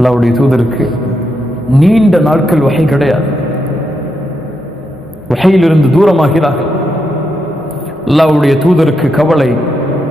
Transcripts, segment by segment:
அல்லாவுடைய தூதருக்கு நீண்ட நாட்கள் வகை கிடையாது. வகையிலிருந்து தூரமாகிறார்கள். அல்லாவுடைய தூதருக்கு கவலை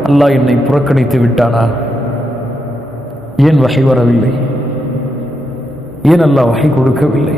அல்லாஹ் என்னை புறக்கணித்து விட்டானா? ஏன் வகை வரவில்லை? ஏன் அல்லாஹ் வகை கொடுக்கவில்லை?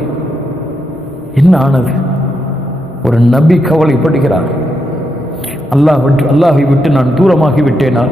என்ன ஆனது? ஒரு நபி கவலைப்படுகிறார். அல்லாஹ் விட்டு அல்லாஹை விட்டு நான் தூரமாகி விட்டேனா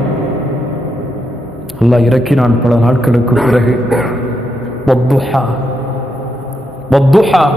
அல்லாஹ் இறக்கினான் பல நாட்களுக்கு பிறகு. வத்துஹா. வத்துஹா.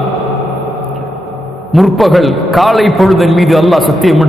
முற்பகல் காலை பொழுதன் மீது அல்லாஹ் சத்தியம்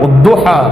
வத்துஹா.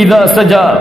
இதா சஜா.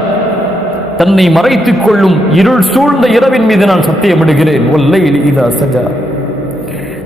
தன்னை மறைத்துக் கொள்ளும் இருள் சூழ்ந்த இரவின் மீது நான் சத்தியமிடுகிறேன் வல்லைலி இதா சஜா.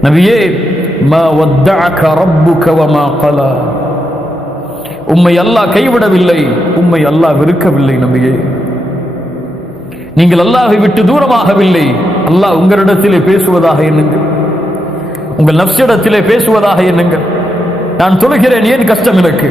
நபியே உம்மை அல்லாஹ் கைவிடவில்லை. உம்மை அல்லாஹ் வெறுக்கவில்லை நபியே. நீங்கள் அல்லாஹை விட்டு தூரமாகவில்லை. அல்லாஹ் உங்களிடத்திலே பேசுவதாக எண்ணுங்கள். உங்கள் நப்சிடத்திலே பேசுவதாக எண்ணுங்கள். நான் தொழுகிறேன் ஏன் கஷ்டம் எனக்கு?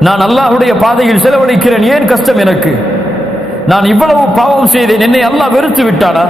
நான் அல்லாஹுடைய பாதையில் செலவழிக்கிறேன் ஏன் கஷ்டம் எனக்கு? நான் இவ்வளவு பாவம் செய்தேன் என்னை அல்லாஹ் வெறுத்து விட்டாடா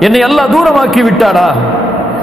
என்னை அல்லாஹ் தூரமாக்கி விட்டாடா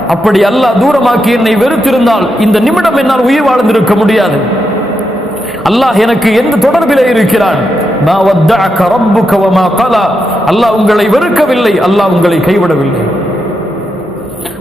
அப்படி அல்லாஹ் தூரமாக்கி என்னை வெறுத்திருந்தால் இந்த நிமிடம் என்னால் உயிர் வாழ்ந்திருக்க முடியாது. அல்லாஹ் எனக்கு எந்த தொடர்பிலே இருக்கிறான்? மா கலா அல்லாஹ் உங்களை வெறுக்கவில்லை அல்லாஹ் உங்களை கைவிடவில்லை.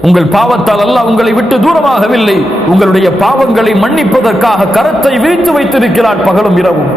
உங்கள் பாவத்தால் அல்லாஹ் உங்களை விட்டு தூரமாகவில்லை. உங்களுடைய பாவங்களை மன்னிப்பதற்காக கரத்தை விரித்து வைத்திருக்கிறான் பகலும் இரவும்.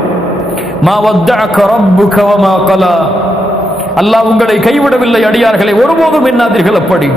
மா அல்லாஹ் உங்களை கைவிடவில்லை அடியார்களை ஒருபோதும் எண்ணாதீர்கள் அப்படி.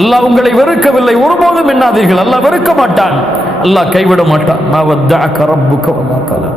அல்லாஹ் உங்களை வெறுக்கவில்லை ஒருபோதும் எண்ணாதீர்கள். அல்லாஹ் வெறுக்க மாட்டான். அல்லாஹ் கைவிட மாட்டான். மா வத்தஅக ரப்புக வமா தலா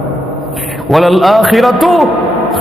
வலல் ஆகிரது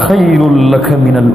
கைருல் லக மினல்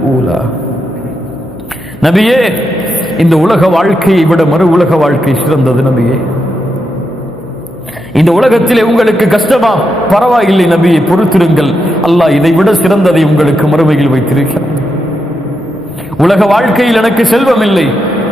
நபியே இந்த உலக வாழ்க்கையை விட மறு உலக வாழ்க்கை சிறந்தது நபியே. இந்த உலகத்திலே உங்களுக்கு கஷ்டமா? பரவாயில்லை நபியை பொறுத்திருங்கள். அல்லாஹ் இதை விட சிறந்ததை உங்களுக்கு மறுமையில் வைத்திருக்கிறார் உலக வாழ்க்கையில் எனக்கு செல்வம் இல்லை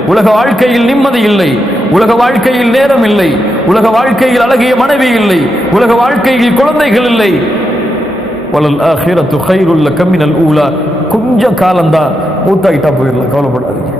உலக வாழ்க்கையில் நிம்மதி இல்லை. உலக வாழ்க்கையில் நேரம் இல்லை. உலக வாழ்க்கையில் அழகிய மனைவி இல்லை. உலக வாழ்க்கையில் குழந்தைகள் இல்லை. வலல் ஆஹிரத்து கம்மினல் ஊலா. கொஞ்சம் காலம்தான் மூத்தாயிட்டா போயிடலாம். கவலைப்படாதீங்க.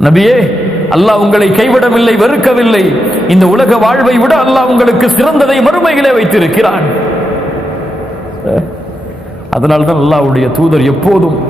நபியே அல்லாஹ் உங்களை கைவிடவில்லை வெறுக்கவில்லை. இந்த உலக வாழ்வை விட அல்லாஹ் உங்களுக்கு சிறந்ததை மறுமையிலே வைத்திருக்கிறான். அதனால்தான் அல்லாஹ்வுடைய தூதர் எப்போதும்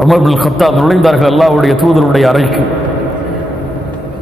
அமர்புல் கத்தா நுழைந்தார்கள். அல்லாஹ்வுடைய தூதருடைய அறைக்கு.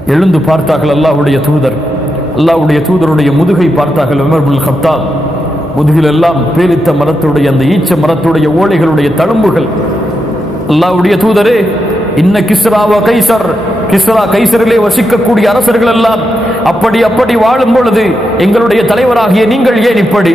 எழுந்து பார்த்தார்கள் அல்லாஹுடைய தூதர். அல்லாஹுடைய தூதருடைய முதுகை பார்த்தார்கள் உமர் பின் முதுகிலெல்லாம் முதுகில் எல்லாம் பேரித்த மரத்துடைய அந்த ஈச்ச மரத்துடைய ஓலைகளுடைய தழும்புகள். அல்லாவுடைய தூதரே இன்ன கிஸ்ராவ கைசர் கிஸ்ரா. கைசரிலே வசிக்கக்கூடிய அரசர்கள் எல்லாம் அப்படி அப்படி வாழும் பொழுது எங்களுடைய தலைவராகிய நீங்கள் ஏன் இப்படி?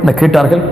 என்ன கேட்டார்கள்?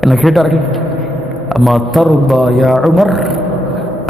என்ன கேட்டார்கள்? அம்மா தருபா யா உமர்.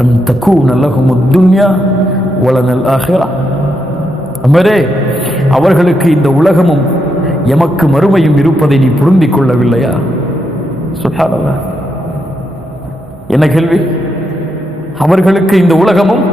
أن تكون لهم الدنيا ولنا الآخرة. அமரே அவர்களுக்கு இந்த உலகமும் எமக்கு மறுமையும் இருப்பதை நீ புரிந்திக் கொள்ளவில்லையா? சுஹாரல்லா என்ன கேள்வி? அவர்களுக்கு இந்த உலகமும்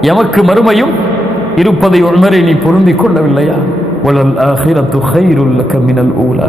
எமக்கு மறுமையும் இருப்பதை ஒருமுறை நீ பொருந்தி கொள்ளவில்லையா? ஒலல் அஹிரத்து ஹைருல்லக மினல் ஊலா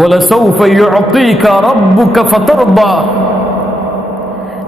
ஒலசௌஃபை யுஅத்தீக ரப்புக ஃபதர்பா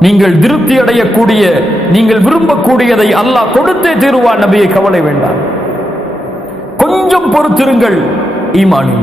நீங்கள் திருப்தி அடையக்கூடிய நீங்கள் விரும்பக்கூடியதை அல்லாஹ் கொடுத்தே தீருவான் நபியை கவலை வேண்டாம். கொஞ்சம் பொறுத்திருங்கள் ஈமானில்.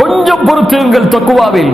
கொஞ்சம் பொறுத்திருங்கள் தக்குவாவில்.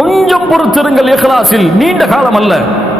கொஞ்சம் பொறுத்திருங்கள் இஹ்லாசில் நீண்ட காலம் அல்ல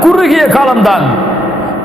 குறுகிய காலம்தான்.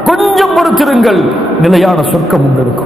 கொஞ்சம் பொறுத்திருங்கள் நிலையான சொர்க்கம் உங்களுக்கு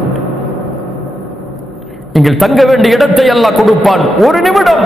நீங்கள் தங்க வேண்டிய இடத்தை அல்லாஹ் கொடுப்பான். ஒரு நிமிடம்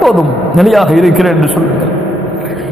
போதும் நிலையாக இருக்கிறேன் என்று சொல்லுங்கள்.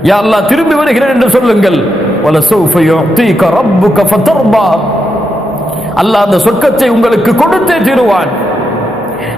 யா அல்லா திரும்பி வருகிறேன் என்று சொல்லுங்கள். அல்லாஹ் அந்த சொர்க்கத்தை உங்களுக்கு கொடுத்தே தீருவான்.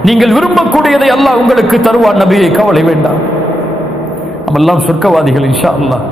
நீங்கள் விரும்பக்கூடியதை அல்லாஹ் உங்களுக்கு தருவான் நபியை கவலை வேண்டாம். நம்மெல்லாம் சொர்க்கவாதிகள் இன்ஷா அல்லாஹ்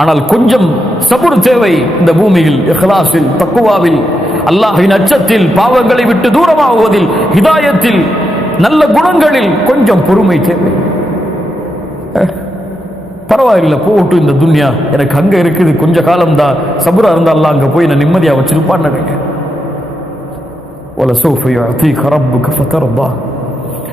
ஆனால் கொஞ்சம் சபுர் தேவை இந்த பூமியில் இஹ்லாஸில் தக்குவாவில். அல்லாஹின் அச்சத்தில் பாவங்களை விட்டு தூரமாகுவதில் ஹிதாயத்தில் நல்ல குணங்களில் கொஞ்சம் பொறுமை தேவை. பரவாயில்லை போகட்டும் இந்த துன்யா. எனக்கு அங்கே இருக்குது கொஞ்ச காலம் தான் சபுரா இருந்தால அங்கே போய் நான் நிம்மதியாக வச்சிருப்பான்னு நினைங்க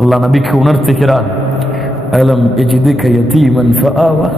அல்லா நபிக்கு உணர்த்துகிறான். அலம் எஜிதுக யதீமன் ஃபஆவா.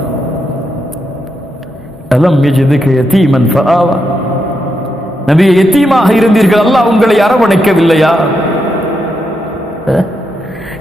அலம் எஜிதுக யதீமன் ஃபஆவா. நபியை எத்தீமாக இருந்தீர்கள். அல்லாஹ் உங்களை அரவணைக்கவில்லையா?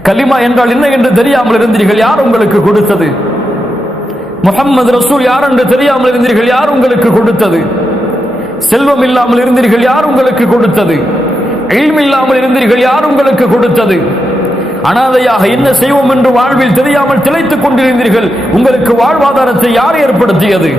கலிமா என்றால் என்ன என்று தெரியாமல் இருந்தீர்கள். யார் உங்களுக்கு கொடுத்தது? முகம்மது ரசூல் யார் என்று தெரியாமல் இருந்தீர்கள்? யார் உங்களுக்கு கொடுத்தது? செல்வம் இல்லாமல் இருந்தீர்கள்? யார் உங்களுக்கு கொடுத்தது? இல்ம் இல்லாமல் இருந்தீர்கள்? யார் உங்களுக்கு கொடுத்தது? அனாதையாக என்ன செய்வோம் என்று வாழ்வில் தெரியாமல் திளைத்துக் கொண்டிருந்தீர்கள்? உங்களுக்கு வாழ்வாதாரத்தை யார் ஏற்படுத்தியது?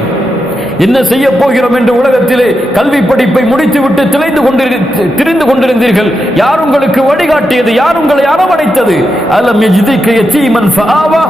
என்ன செய்ய போகிறோம் என்று உலகத்திலே கல்வி படிப்பை முடித்துவிட்டு திளைந்து கொண்டிரு திரிந்து கொண்டிருந்தீர்கள்? யார் உங்களுக்கு வழிகாட்டியது? யார் உங்களை அரவணைத்தது? அலம் எஜிதிக்கு எச்சீமன் ஃபஆவா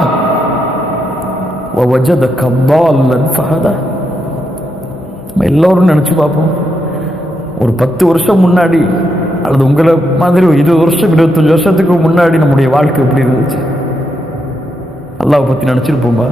வஜதக்க தால்லன் ஃபஹதா நம்ம எல்லோரும் நினச்சி பார்ப்போம். ஒரு பத்து வருஷம் முன்னாடி அல்லது உங்களை மாதிரி இருபது வருஷம் இருபத்தஞ்சி வருஷத்துக்கு முன்னாடி நம்முடைய வாழ்க்கை எப்படி இருந்துச்சு? அல்லாவை பற்றி நினச்சிருப்போம்பா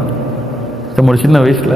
நம்மளோட சின்ன வயசில்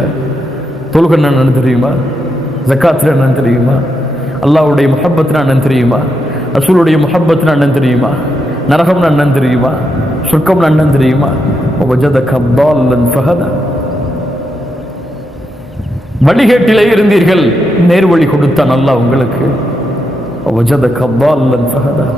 தொழுகண்ணா என்னன்னு தெரியுமா? ஜக்காத்தில் என்னன்னு தெரியுமா? அல்லாவுடைய முஹப்பத்னா என்னன்னு தெரியுமா? அசூலுடைய முஹப்பத்னா என்னன்னு தெரியுமா? நரகம்னா என்னன்னு தெரியுமா சொர்க்கம்னா என்னன்னு தெரியுமா وَوَجَدَكَ ضَالًّا فَهَدَى வழிகேட்டிலே இருந்தீர்கள் நேர்வழி கொடுத்தான் அல்லாஹ் உங்களுக்கு وَوَجَدَكَ ضَالًّا فَهَدَى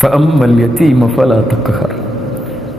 فَأَمَّا الْيَتِيمَ فَلَا تَقْهَرْ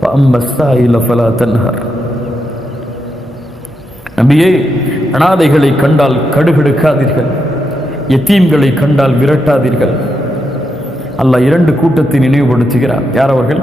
وَأَمَّا السَّائِلَ فَلَا تَنْهَرْ நபியே அனாதைகளை கண்டால் கடுகெடுக்காதீர்கள் எத்தீம்களை கண்டால் விரட்டாதீர்கள் அல்லாஹ் இரண்டு கூட்டத்தை நினைவுபடுத்துகிறார் யார் அவர்கள்?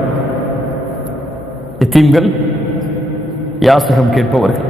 எத்தீம்கள் யாசகம் கேட்பவர்கள்.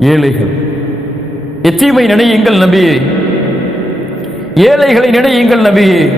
ஏழைகள். எத்தீமை நினையுங்கள் நபியே. ஏழைகளை நினையுங்கள் நபியே.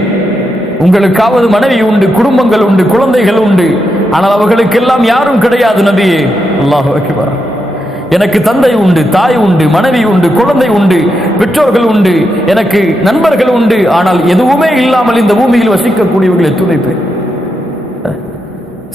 உங்களுக்காவது மனைவி உண்டு குடும்பங்கள் உண்டு குழந்தைகள் உண்டு. ஆனால் அவர்களுக்கெல்லாம் யாரும் கிடையாது நபியே. அல்லாஹ் அக்பர். எனக்கு தந்தை உண்டு தாய் உண்டு மனைவி உண்டு குழந்தை உண்டு பெற்றோர்கள் உண்டு எனக்கு நண்பர்கள் உண்டு. ஆனால் எதுவுமே இல்லாமல் இந்த பூமியில் வசிக்கக்கூடியவர்கள் எத்துணை பேர்?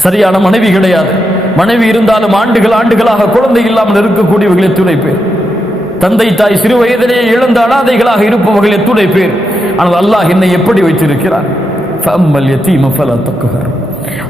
சரியான மனைவி கிடையாது. மனைவி இருந்தாலும் ஆண்டுகள் ஆண்டுகளாக குழந்தை இல்லாமல் இருக்கக்கூடியவர்கள் எத்துணை பேர்? தந்தை தாய் சிறு வயதிலேயே இழந்த அனாதைகளாக இருப்பவர்கள் எத்துணை பேர்? ஆனால் அல்லாஹ் என்னை எப்படி வைத்திருக்கிறார்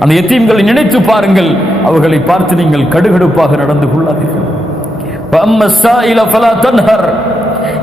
அந்த எத்தீம்களை நினைத்து பாருங்கள். அவர்களை பார்த்து நீங்கள் கடுகடுப்பாக நடந்து கொள்ளாதீர்கள்.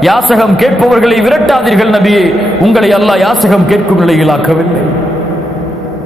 யாசகம் கேட்பவர்களை விரட்டாதீர்கள் நபியே உங்களை அல்லாஹ் யாசகம் கேட்கும் நிலையில் ஆக்கவில்லை.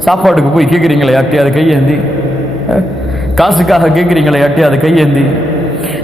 சாப்பாட்டுக்கு போய் கேட்குறீங்களே அதை கையேந்தி? காசுக்காக கேட்குறீங்களே அதை கையேந்தி?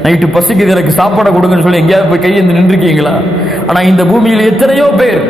நைட்டு பசிக்குது எனக்கு சாப்பாடை கொடுங்கன்னு சொல்லி எங்கேயாவது போய் கையேந்து நின்றுருக்கீங்களா? ஆனால் இந்த பூமியில் எத்தனையோ பேர்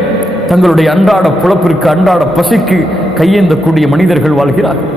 தங்களுடைய அன்றாட புழப்பிற்கு அன்றாட பசிக்கு கையேந்தக்கூடிய மனிதர்கள் வாழ்கிறார்கள்.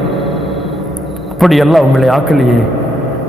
அப்படியெல்லாம் உங்களை ஆக்கலையே.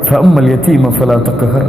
فأما اليتيم فلا تقهر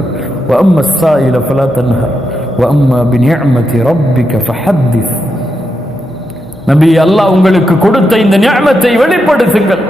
وأما السائل فلا تنهر وأما بنعمة ربك فحدث நபி அல்லாஹ் உங்களுக்கு கொடுத்த இந்த நியமத்தை வெளிப்படுத்துங்கள்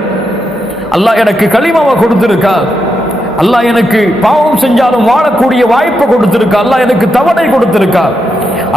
அல்லாஹ் எனக்கு களிமாவை கொடுத்திருக்கா அல்லாஹ் எனக்கு பாவம் செஞ்சாலும் வாழக்கூடிய வாய்ப்பை கொடுத்திருக்கா அல்லாஹ் எனக்கு தவணை கொடுத்திருக்கா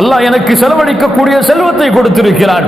அல்லாஹ் எனக்கு செலவழிக்கக்கூடிய செல்வத்தை கொடுத்திருக்கிறான்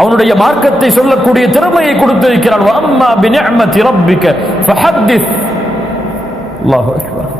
அவனுடைய மார்க்கத்தை சொல்லக்கூடிய திறமையை கொடுத்திருக்கிறான் الله أكبر.